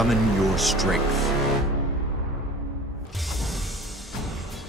summon your strength.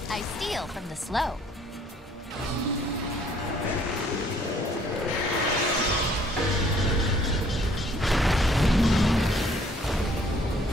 I steal from the slow.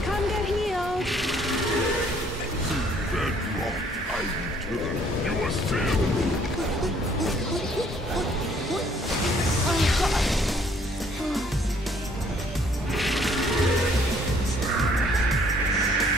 Come get healed. Bedrock, I return. You are still.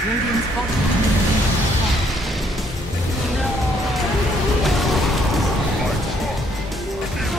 Radiant's bottom tower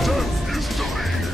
Death is delayed.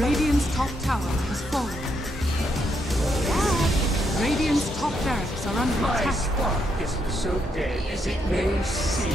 Radiant's top tower has fallen. Radiant's top barracks are under My attack. squad isn't so dead as it may seem.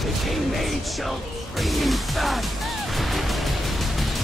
The King Maid shall bring him back.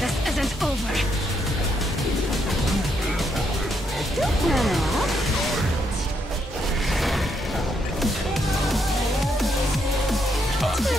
This isn't over.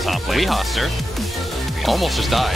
Top lane. We Hoster. Almost just died.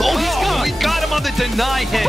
Oh, he's oh, got We got him on the deny hit.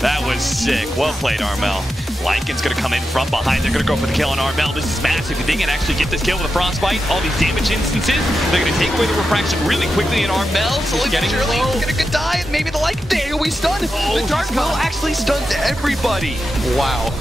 That was sick. Well played, Armel. Lycan's gonna come in from behind. They're gonna go for the kill on Armel. This is massive. If they can actually get this kill with a frostbite, all these damage instances, they're gonna take away the refraction really quickly in Armel. So it's getting surely low. get a good die, and maybe the Lycan there we stun. the oh, Dark Will actually stuns everybody. Wow.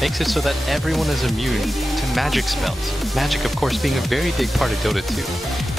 Makes it so that everyone is immune to magic spells. Magic, of course, being a very big part of Dota 2.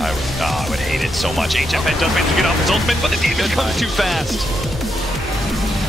I would, oh, I would hate it so much. HFN does manage to get off his ultimate, but the damage comes too fast.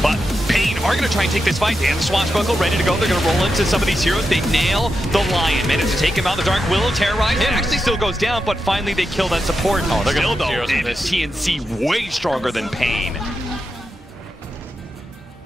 But Pain are going to try and take this fight. They have the Swashbuckle ready to go. They're going to roll into some of these heroes. They nail the Lion. Manage to take him out. The Dark Willow terrorized. It actually still goes down, but finally they kill that support. Oh, they're still, gonna put though, zeros in it is this. TNC way stronger than Pain.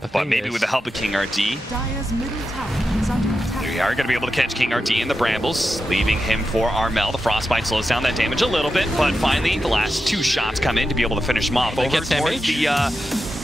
The But thing maybe is- with the help of King RD, Dire's middle tower is under attack. we are going to be able to catch King RD in the Brambles, leaving him for Armel. The Frostbite slows down that damage a little bit, but finally the last two shots come in to be able to finish him off. They Over get towards damage. the uh,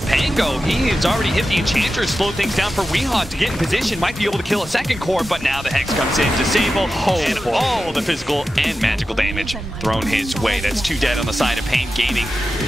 Pango, he has already hit the Enchanter, slowed things down for Weehawk to get in position. Might be able to kill a second core, but now the Hex comes in, disable, oh, and boy. all the physical and magical damage thrown his way. That's two dead on the side of Pain Gaming.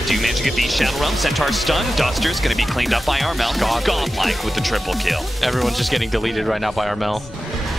Do you manage to get the Shadow Realm, Centaur stun. Duster's going to be cleaned up by Armel. Godlike with the triple kill. Everyone's just getting deleted right now by Armel.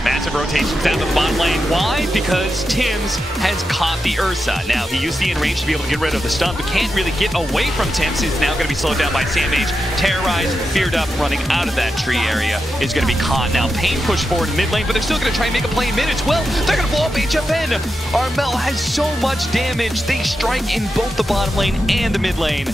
Massive rotations down the bottom lane. Why? Because Tims has caught the Ursa. Now, he used the enrage to be able to get rid of the stun, but can't really get away from Tims. He's now going to be slowed down by Sam H. Terrorized, feared up, running out of that tree area is going to be caught. Now, Pain pushed forward in mid lane, but they're still going to try and make a play in mid as well. They're going to blow up HFN. Armel has so much damage. They strike in both the bottom lane and the mid lane.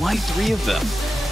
Why three of them?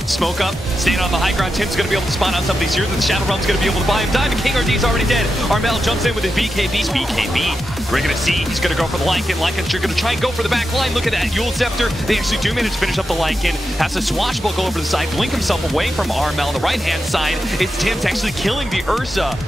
Smoke up, staying on the high ground. Tims gonna be able to spawn out some of these heroes, and the Shadow Realm's gonna be able to buy him. And King RD is already dead. Armel jumps in with his BKB. BKB. We're gonna see. He's gonna go for the Lycan. Lycan's gonna try and go for the back line. Look at that. Eul Scepter. They actually do manage to finish up the Lycan. Has a swashbuckle over the side, blink himself away from Armel. On the right hand side It's Tims actually killing the Ursa.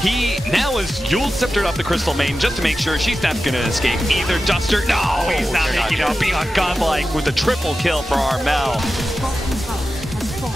He now is Eul sceptered up the Crystal Maiden just to make sure she's not going to escape either. Duster, no, he's not making it. Beyond Godlike with the triple kill for Armel.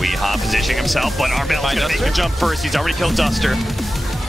Bottom tower has. Weehaw positioning himself, but going to make the jump first. He's already killed Duster.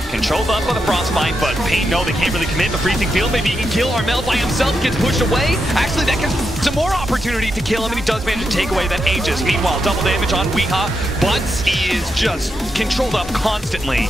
Controlled up with the frostbite, but Pain, no, they can't really commit the freezing field. Maybe he can kill Armel by himself, gets pushed away. Actually, that gives some more opportunity to kill him, and he does manage to take away that Aegis. Meanwhile, double damage on Weehaw, but he is just controlled up constantly.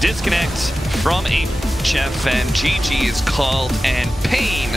Disconnect from HFN. GG is called, and Pain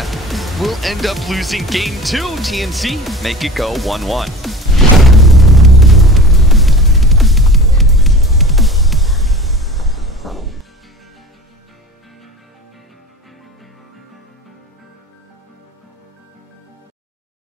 will end up losing game two. TNC make it go 1-1.